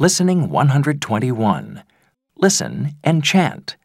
Listening 121. Listen and chant.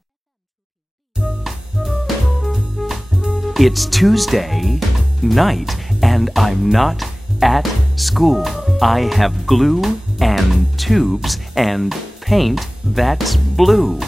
It's Tuesday night and I'm not at school. I have glue and tubes and paint that's blue.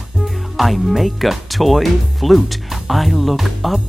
I make a toy flute. I look up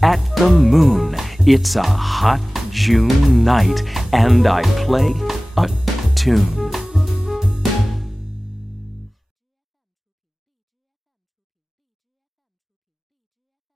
at the moon. It's a hot June night and I play a tune.